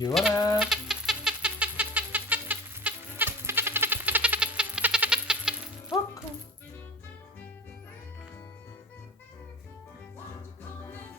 유원아.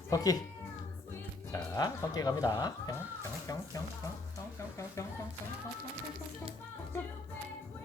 토끼. 자, 토끼 갑니다.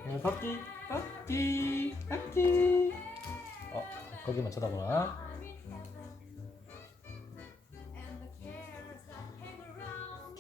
네, 토끼, 토끼, 토끼. 어, 거기만 쳐다보나?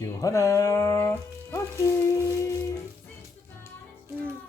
기호하나 오케이 응.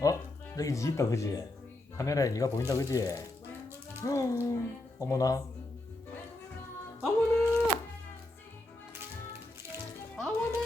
어? 여기 니 있다 그지? 카메라에 니가 보인다 그지? 응. 어머나 어머나 어머나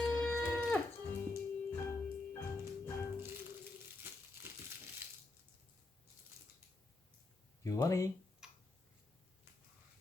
유한이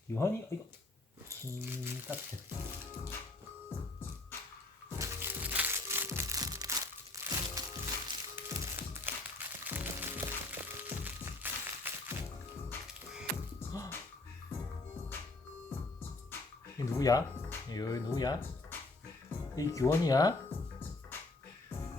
유한이 이거 진짜 음, 이 누구야? 이 누구야? 이 규원이야?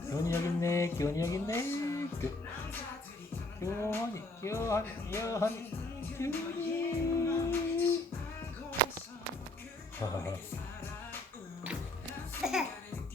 규원이 여기 있네. 규원이 여기 있네. 규, 규원이, 규원이, 규원이, 규원이.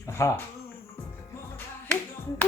하하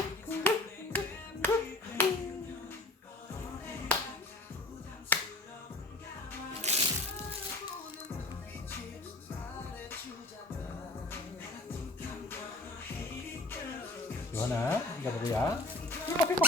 규원아, 이거 누구야? 핑거 핑거.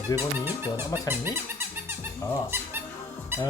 어디 보니? 규원 엄마 찾니? 어. 어.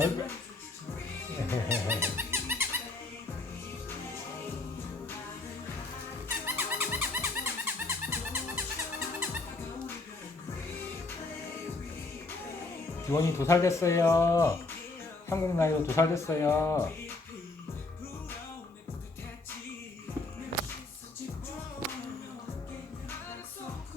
규원이 두 살 됐어요. 한국 나이로 두 살 됐어요.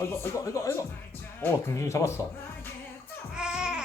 아이고 아이고 아이고 아이고 오 등짐이 잡았어.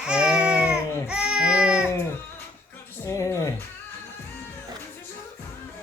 에이 에이 에이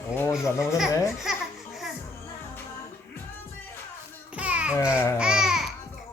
오 이거 안 넘어졌네.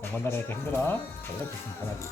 양반나라 이렇게 힘들어. 원래 그렇게 편하지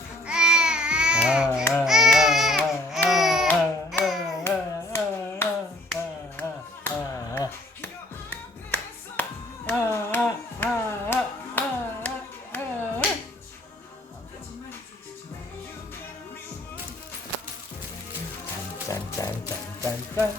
짠짠짠짠짠짠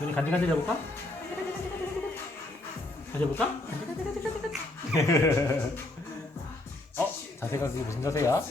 눈이 간질간질 해볼까? 다시 해볼까? 어? 자세가 그게 무슨 자세야?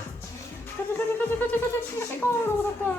아이고 너무 덥다